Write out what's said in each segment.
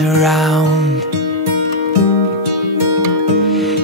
around.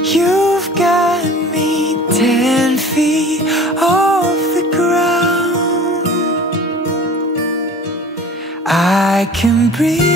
You've got me ten feet off the ground. I can breathe.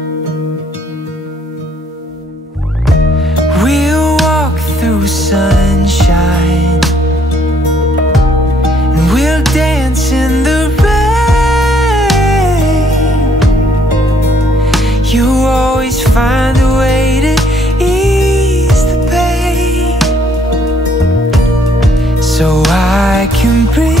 can breathe.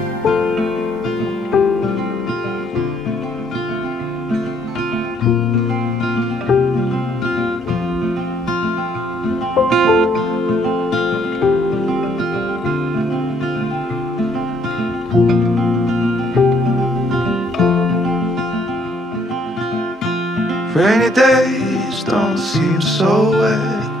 Rainy days don't seem so wet.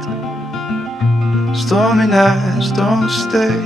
Stormy nights don't stay.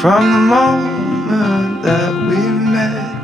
From the moment that we met,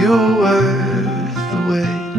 you were worth the wait.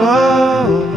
Oh,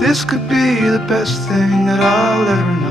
this could be the best thing that I'll ever know.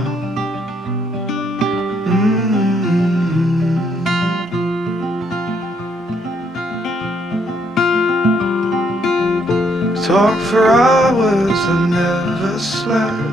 Talk for hours and never slept.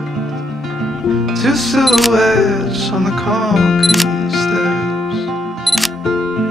Two silhouettes on the concrete steps.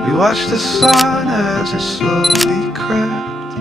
We watched the sun as it slowly crept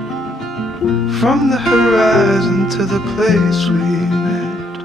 from the horizon to the place we met.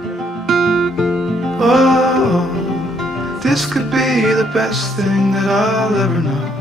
Oh, this could be the best thing that I'll ever know.